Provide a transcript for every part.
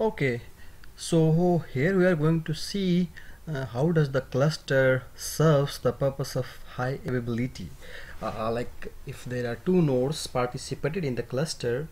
okay so here we are going to see uh, how does the cluster serves the purpose of high availability. Uh, uh, like if there are two nodes participated in the cluster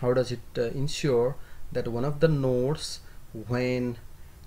how does it uh, ensure that one of the nodes when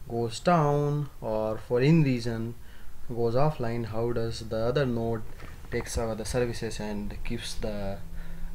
goes down or for any reason goes offline how does the other node takes over the services and keeps the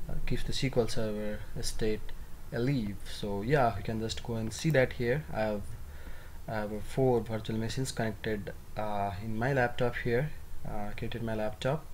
uh, keeps the SQL server state alive so yeah you can just go and see that here. I have, I have four virtual machines connected uh, in my laptop here uh, created my laptop.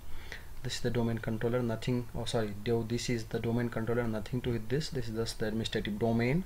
This is the domain controller nothing oh sorry this is the domain controller nothing to hit this. This is just the administrative domain.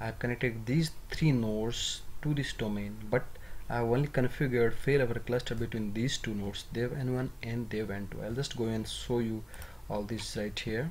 I have connected these three nodes to this domain but I have only configured failover cluster between these two nodes dev n1 and dev n2 I'll just go and show you all this right here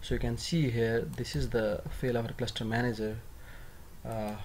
so you can see here this is the failover cluster manager. Uh,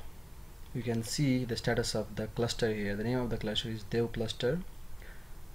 you can see the status of the cluster here. The name of the cluster is dev cluster.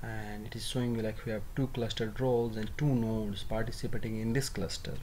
And it is showing you like we have two clustered roles and two nodes participating in this cluster.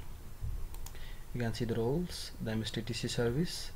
You can see the roles the MSDTC service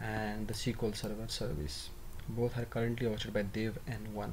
and the SQL server service. Both are currently hosted by dev n1.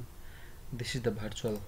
This is the virtual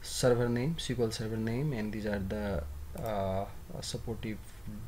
server name SQL server name and these are the uh, supportive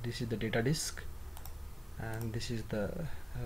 this is the data disk and this is the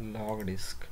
log disk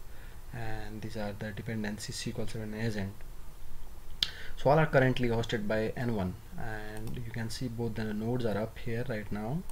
and these are the dependencies SQL Server and agent so all are currently hosted by n1 and you can see both the nodes are up here right now.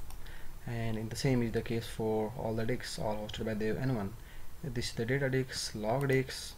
And in the same is the case for all the disks all hosted by the n1 this is the data disk log disk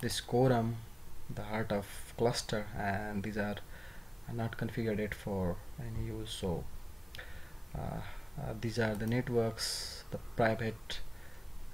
this quorum the heart of cluster and these are not configured yet for any use. So these are the networks the private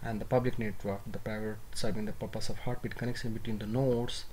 and the public network. The private serving the purpose of heartbeat connection between the nodes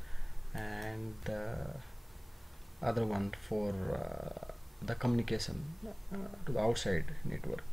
and the other one for uh, the communication uh, to the outside network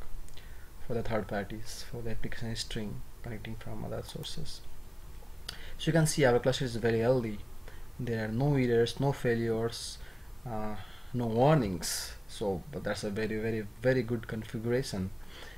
for the third parties for the application string connecting from other sources. So you can see our cluster is very healthy. There are no errors no failures. Uh, no warnings. So but that's a very very very good configuration.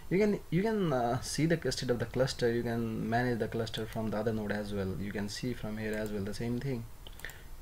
You can you can uh, see the state of the cluster. You can manage the cluster from the other node as well. You can see from here as well the same thing.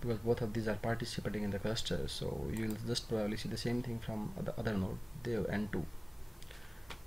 Because both of these are participating in the cluster. So you'll just probably see the same thing from the other node there n2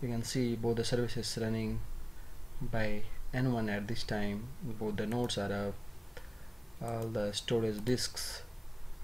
you can see both the services running by n1 at this time. Both the nodes are up. All the storage disks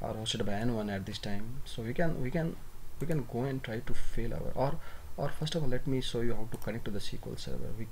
are hosted by n1 at this time. So we can we can we can go and try to fail our or or first of all let me show you how to connect to the SQL server. We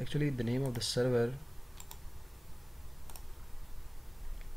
actually the name of the server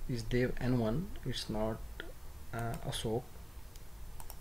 is dev n1 it's not uh, Ashok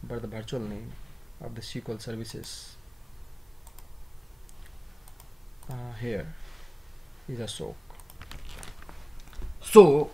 but the virtual name of the SQL services uh, here is Ashok. So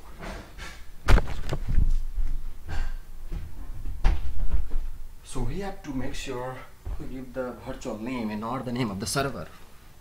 so we have to make sure to give the virtual name and not the name of the server.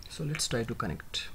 So let's try to connect.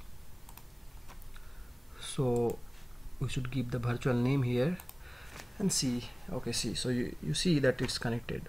So we should give the virtual name here and see. Okay see. So you, you see that it's connected.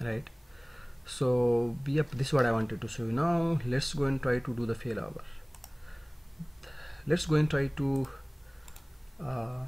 Right? So yep this is what I wanted to show you. Now let's go and try to do the failover let's go and try to uh,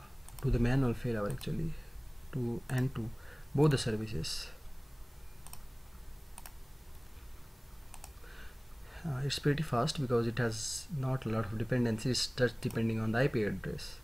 do the manual failover actually to and to both the services. Uh, it's pretty fast because it has not a lot of dependencies just depending on the IP address.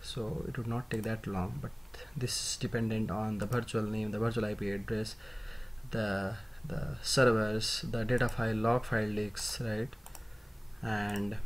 So it would not take that long but this is dependent on the virtual name the virtual IP address the the servers the data file log file disks right? And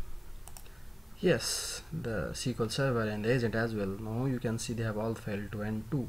yes the SQL server and the agent as well. Now you can see they have all failed to n2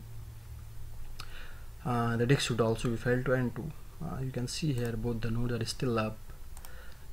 uh, the disk should also be failed to n2 uh, you can see here both the nodes are still up.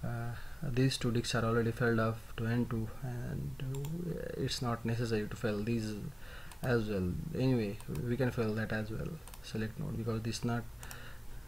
Uh, these two disks are already failed up to n2 and uh, it's not necessary to fail these as well. Anyway we can fail that as well select node because this is not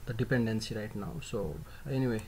the dependency right now. So anyway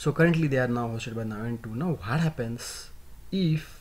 so currently they are now hosted by now n2 now what happens if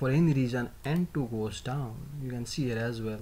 for any reason n2 goes down? You can see here as well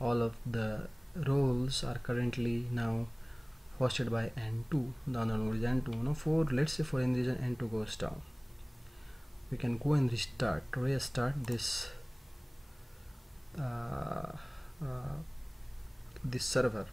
all of the roles are currently now hosted by n2 the node is n2 now for let's say for any reason n2 goes down. We can go and restart restart this uh, uh, this server.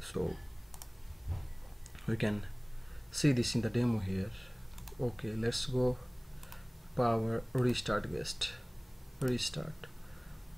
So we can see this in the demo here. Okay let's go. Power restart guest. Restart.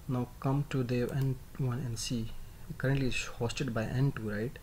Now come to the n1 and see currently it's hosted by n2 right?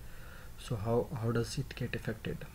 So how how does it get affected?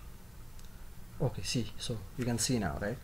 Okay see. So you can see now right?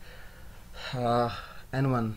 Uh, n1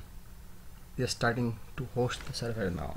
is starting to host the server now.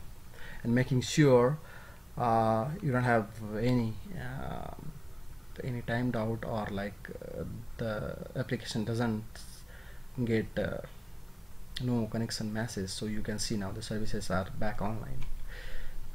And making sure uh, you don't have any uh, any timed out or like uh, the application doesn't get uh, no connection message so you can see now the services are back online.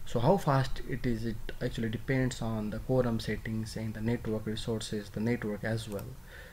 So how fast it is it actually depends on the quorum settings and the network resources the network as well.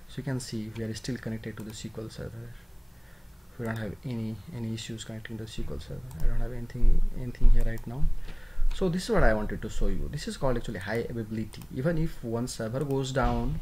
So you can see we are still connected to the SQL server. We don't have any any issues connecting to the SQL server. I don't have anything anything here right now so this is what I wanted to show you. This is called actually high availability. Even if one server goes down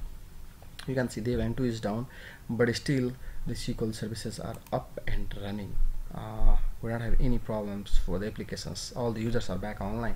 you can see the event 2 is down but still the SQL services are up and running. Uh, we don't have any problems for the applications. All the users are back online.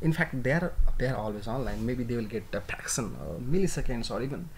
In fact they are they are always online. Maybe they will get a fraction uh, milliseconds or even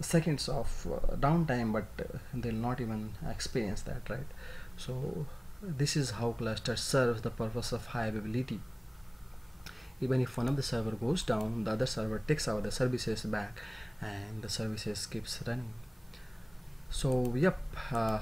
seconds of uh, downtime but uh, they'll not even experience that right? So this is how cluster serves the purpose of high availability even if one of the server goes down the other server takes out the services back and the services keeps running. So yep uh,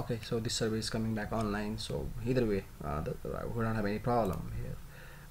okay so this server is coming back online so either way uh, the, we don't have any problem here.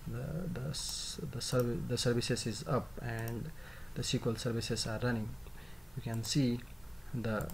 The the the, serv the services is up and the SQL services are running. You can see the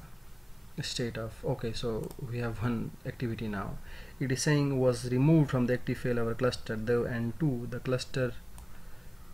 state of okay so we have one activity now. It is saying was removed from the active failover cluster though and two the cluster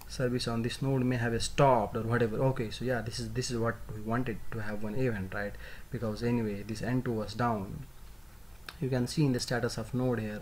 service on this node may have stopped or whatever. Okay so yeah this is this is what we wanted to have one event right? Because anyway this n2 was down. You can see in the status of node here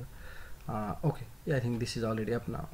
uh, okay yeah I think this is already up now.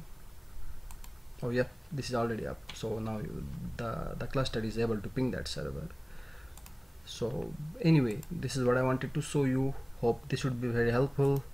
Oh yeah this is already up. So now you, the the cluster is able to ping that server so anyway this is what I wanted to show you. Hope this would be very helpful.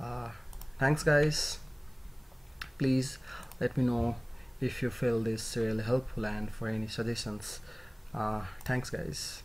Uh, thanks guys. Please let me know if you feel this really helpful and for any suggestions. Uh, thanks guys